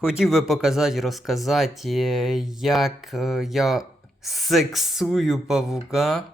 Хотів би показати, розказати, е, як е, я сексую павука.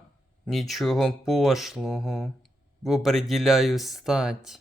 Нічого пошлого. Определяю стать.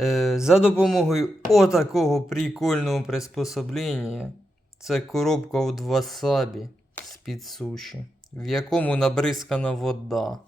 Е, За допомогою отакого прикольного приспособлення. Це коробка від васабі з-під суші, в якому набризкана вода.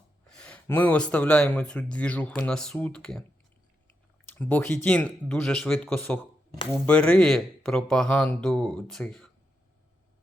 Ми оставляємо цю двіжуху на сутки. Бо хітін дуже швидко сох. Убери пропаганду цих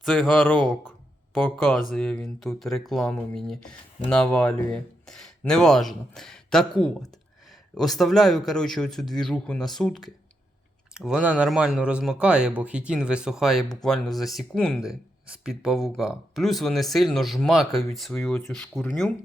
цигарок. Показує він тут рекламу мені навалює. Неважно. Так от. Оставляю, коротше, оцю двіжуху на сутки. Вона нормально розмокає, бо хітін висохає буквально за секунди з-під павука. Плюс вони сильно жмакають свою оцю шкурню.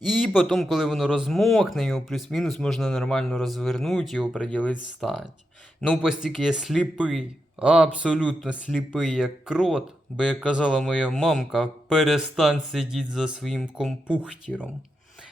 І потім, коли воно розмокне, його плюс-мінус можна нормально розвернути і оприділити стать. Ну, постільки я сліпий, абсолютно сліпий, як крот, бо як казала моя мамка, перестань сидіти за своїм компухтіром.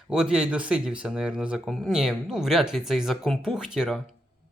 От я й досидівся, мабуть, за ком. Ні, ну вряд ли це із-за компухтіра.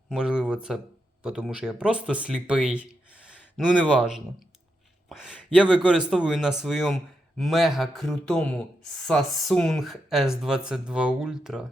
Можливо, це тому, що я просто сліпий. Ну, неважно. Я використовую на своєму мега крутому Samsung S22 Ultra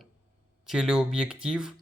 телеоб'єктив.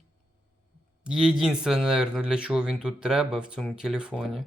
Єдине, мабуть, для чого він тут треба в цьому телефоні.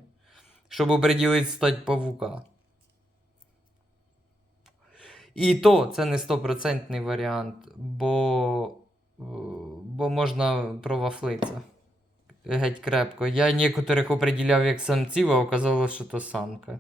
Щоб оприділити стать павука. І то це не стопроцентний варіант, бо, е, бо можна провафлитися. Геть крепко. Я некоторих оприділяв як самців, а оказалось, що то самка.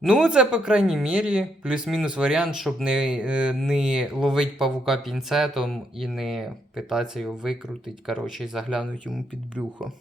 Ну, це, по крайній мірі, плюс-мінус варіант, щоб не, е, не ловить павука пінцетом і не питатися його викрутить, коротше, і заглянуть йому під брюхо.